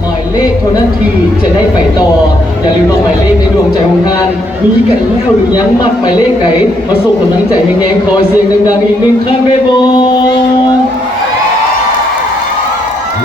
หมายเลขเท่านั้นทีจะได้ไปต่อ อย่าลืมลองหมายเลขในดวงใจของท่าน มีกันแล้วหรือยังมักหมายเลขไหน มาส่งกำลังใจแง่งๆขอเสียงดังๆอีกหนึ่งครั้งได้บ่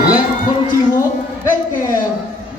และคนที่หกได้แก่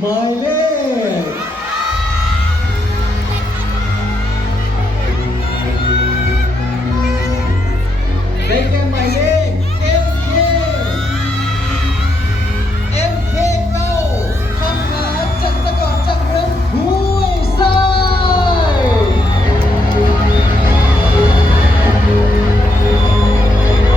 หมายเลข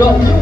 ส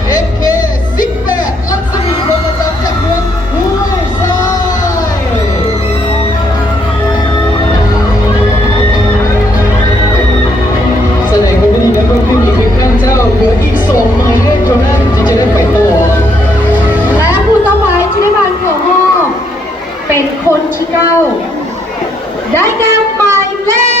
ได้แก่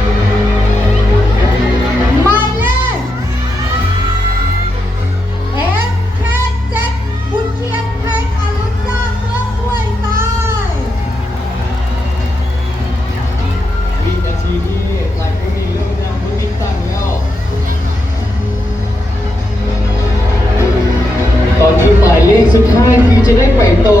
หมายเลขสุดท้ายที่จะได้ไปต่อ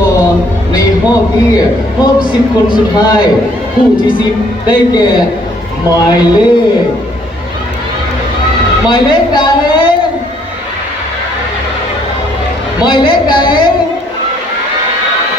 ในห้องที่ห้องสิบคนสุดท้าย ผู้ที่สิบได้แก่หมายเลขหมายเลขใดหมายเลขใด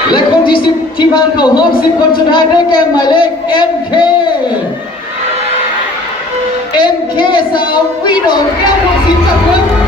และคนที่สิบที่ผ่านเข้าห้องสิบคนสุดท้ายได้แก่หมายเลข MK MK สาววีดองแก้วงสินจากเมือ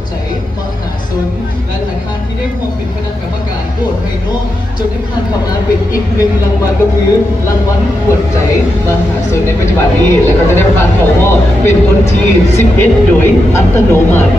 วัลคนใจมหาสนและหลายท่านที่ได้ความเป็นคณะกรรมการโหวตให้น้องจนได้ผ่านเข้ามาเป็นอีกหนึ่งรางวัลก็คือรางวัลขวดใจมหาสนในปัจจุบันนี้ และก็จะได้ผ่านเข้ารอบเป็นคนที่ 11 โดยอัตโนมัติ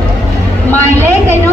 หมายเลขใดเน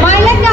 หมายเลขใด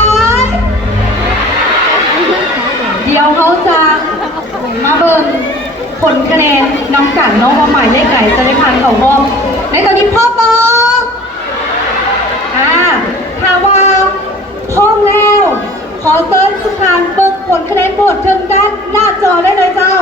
เดี๋ยวเขาจะมาเบิ่งผลคะแนนน้องกันเนาะว่าหมายเลขไหนจะได้ผ่านเขารอบในตอนนี้พ่อบอกอ่าถ้าว่าพร้อมแล้ว ข อเติร์นสุพรรณเบิกผลคะแนนโหวตถึงด้านหน้าจอได้เลยเจ้า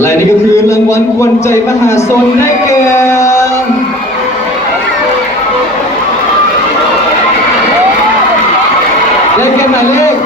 และนี่ก็คือรางวัลควรใจมหาชนได้แก่ได้แก่หมายเลข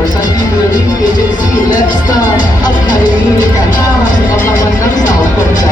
ประชันที่มูลนิธิเอเจนซี่และสตาร์อัพคาเมีในการต้อนรับสุขภาพวันทั้งสาวคนใจ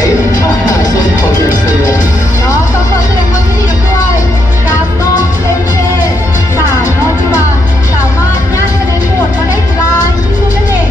มหาชนของเยอรมัเนาะต้องขอแสดงความยินดีกด้วยกาโต้เซนเซสารโนบิวาสามารถนั่งแสดงบทมาได้หลายชั่วโมงนั่นและ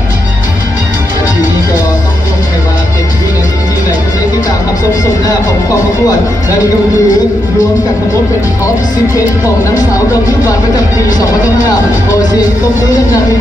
ทีนี้ก็ต้องร่ใคว่าเป็นที่ไนที่ไหนก็ได้ติดตามครับส้มส้มหน้าของกองประกวดและนี่ก็คือรวมกันทั้งหมดเป็นออฟซิเฟนของนักสาวโนบิวา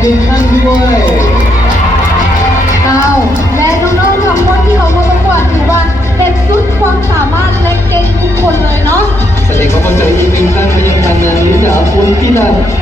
มือดั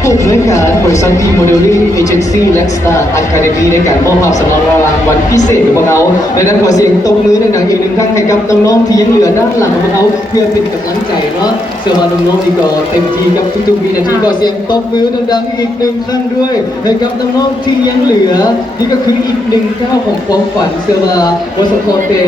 พินันผู้อำนวยการบริษัททีโมเดลลิ่งเอเจนซี่และสตาร์อะคาเดมีในการมอบความสำหรับรางวัลพิเศษของเราในนั้นขอเสียงตบมือดังอีกหนึ่งครั้งให้กับน้องๆที่ยังเหลือด้านหลังของเราเพื่อเป็นกำลังใจเนาะเชื่อว่าน้องๆดีก็เต็มที่กับทุกๆวินาทีขอเสียงตบมือดังๆอีกหนึ่งครั้งด้วยให้กับน้องๆที่ยังเหลือ นี่ก็คืออีกหนึ่งก้าวของความฝันเชื่อว่าวสดุแต่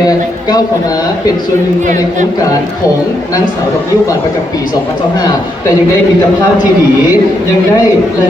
ก้าวข้ามาเป็นส่วนหนึ่งในโครงการของนางสาวดอกยิ้วบานประจำปี 2025แต่ยังได้มิตรภาพที่ดียังได้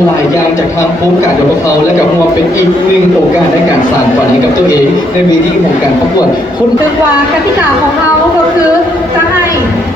หลาย ๆ อย่างจากทางโครงการของพวกเขาและกับรวมเป็นอีกหนึ่งโอกาสในการสร้างฝันให้กับตัวเองในเวทีของการประกวดคนซึ่งว่ากติกาของเราก็คือจะให้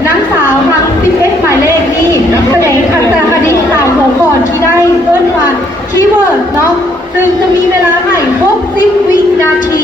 นักสาวทั้ง11หมายเลขนี้แสดงทัศนคติตามหัวข้อที่ได้เอิ้นว่าคีย์เวิร์ดเนาะซึ่งจะมีเวลาให้60วินาที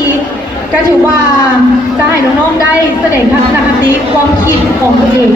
ก็ถือว่าจะให้น้องๆได้แสดงทัศนคติความคิดของตัวเอง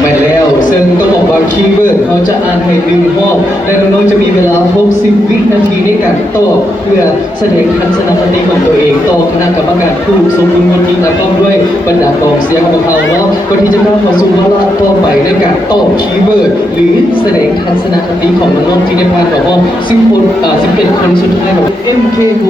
แม่นแล้วซึ่งต้องบอกว่าคีย์เวิร์ดเขาจะอ่านให้ดึงรอบและน้องๆจะมีเวลา 60 วินาทีในการตอบเพื่อแสดงทัศนคติของตัวเองต่อคณะกรรมการผู้ทรงคุณวุฒิและพร้อมด้วยบรรดากองเสียงของเขาเนาะก่อนที่จะเข้ามาสู่วาระต่อไปในการตอบคีย์เวิร์ดหรือแสดงทัศนคติของน้องๆที่ได้ผ่านต่อรอบ10คนอ่า11คนสุดท้ายของ MK6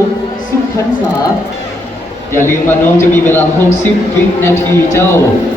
สุขพันษา อย่าลืมว่าน้องจะมีเวลา 60 วินาทีเจ้า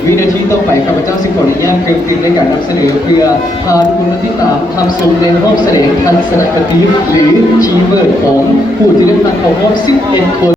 วินาทีต้องไปข้าพเจ้าสิขออนุญาตเกินตินในการนำเสนอเพื่อพาทุกคนที่ตามทำสมในห้องแสดงทัศนคติหรือทีเวิร์ดของผู้ที่ได้ผ่านเข้ารอบ11คน